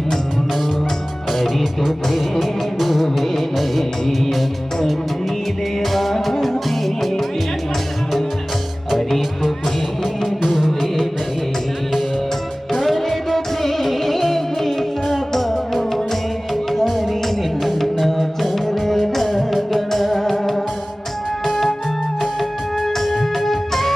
నిన్ను హరితు పేరు వేలయ్య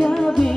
যাবে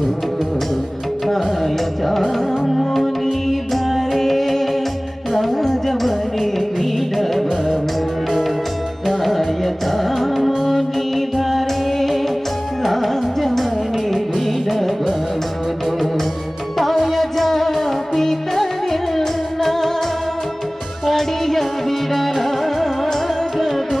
ಅಡಿಯ ಬಿಡಲಾಗದು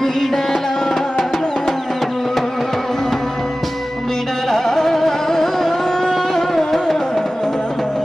ಬಿಡಲಾಗದು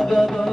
ಬಿಡಲಾಗದು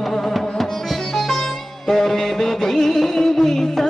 ತೊರೆದು ಜೀವಿಸಬಹುದೇ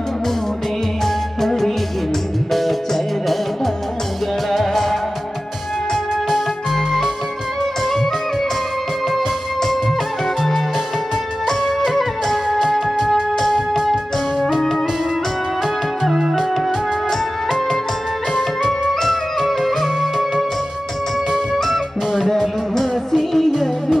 తోడలు హసియలు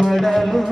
వడలు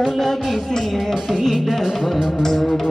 ತೊಲಗಿಸಿ ಬಿಡಬಹುದು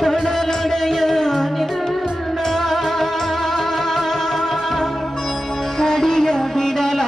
ತೊಡಲೊಡೆಯ ನಿನ್ನ ಕಡಿಯ ಬಿಡಲಾಗದು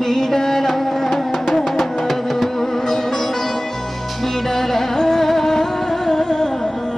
ಬಿಡಲಾಗದು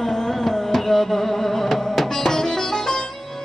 ಬಿಡಲಾಗದು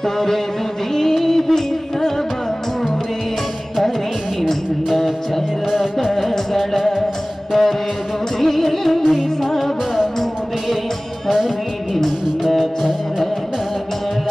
ತೊರೆದು ಚರಗಳ ತೊರೆದು ಜೀವಿಸಬಹುದೇ ಹರಿಹಿನ್ನ ಚರಣಗಳ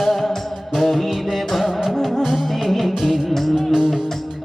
ಕವಿದೆ ಮಾತೆಗಿನ್ನು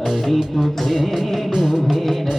ಅರಿತು ಬೇಡುವೆನಯ್ಯ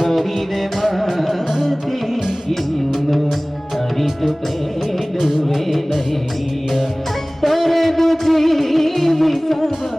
ಬರಿದೆ ಮಾತೆಗಿನ್ನು ಅರಿತು ಬೇಡುವೆನಯ್ಯ ತೊರೆದು ಜೀವಿಸಬಹುದೇ